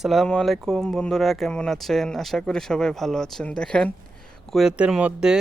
সালামু আলাইকুম বন্ধুরা, কেমন আছেন? আশা করি সবাই ভালো আছেন। দেখেন, কুয়েতের মধ্যে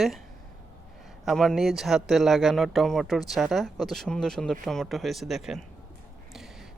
আমার নিজ হাতে লাগানো টমেটোর চারা, কত সুন্দর সুন্দর টমেটো হয়েছে, দেখেন।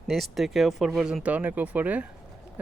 নিচ থেকে ওপর পর্যন্ত, অনেক উপরে,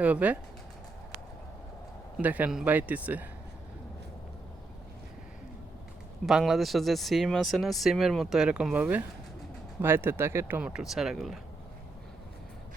এভাবে, দেখেন, বাইতেছে। বাংলাদেশে যে সিম আছে না, সিমের মতো এরকমভাবে ভাইতে থাকে টমেটোর চারাগুলো।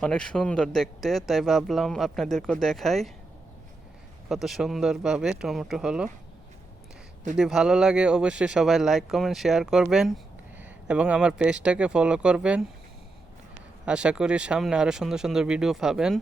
অনেক সুন্দর দেখতে, তাই ভাবলাম আপনাদেরকেও দেখাই। কত সুন্দরভাবে টমেটো হলো। যদি ভালো লাগে অবশ্যই সবাই লাইক, কমেন্ট, শেয়ার করবেন এবং আমার পেজটাকে ফলো করবেন। আশা করি সামনে আরও সুন্দর সুন্দর ভিডিও পাবেন।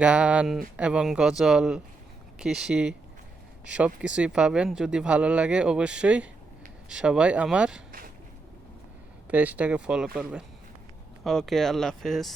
গান এবং গজল, কৃষি সব কিছুই পাবেন। যদি ভালো লাগে অবশ্যই সবাই আমার পেজটাকে ফলো করবেন। ওকে আল্লাহ হাফেজ